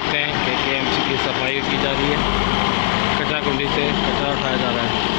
सकते हैं के के एम सी की सफ़ाई की जा रही है। कचरा कुंडी से कचरा उठाया जा रहा है।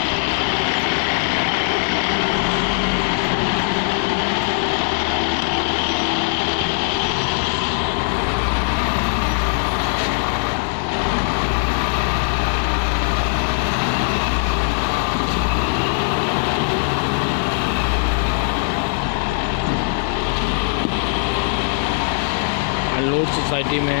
अनलोड सोसाइटी में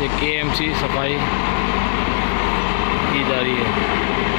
ये के सफ़ाई की जा रही है।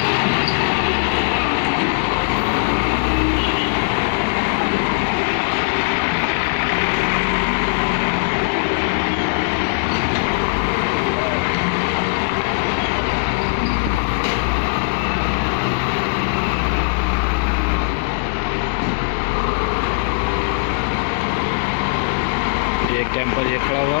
टेम्पर ये खड़ा हुआ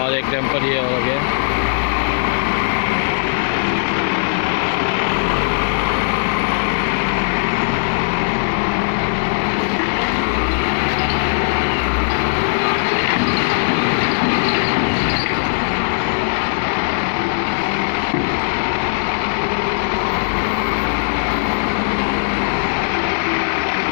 और एक टेम्पर ये हो। गया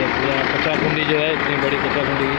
ये पूरा कच्चा कुंडी जो है, इतनी बड़ी कच्चा कुंडी की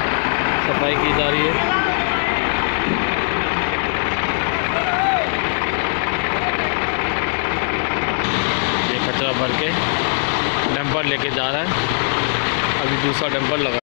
सफ़ाई की जा रही है। ये कचरा भर के डंपर लेके जा रहा है। अभी दूसरा डंपर लगा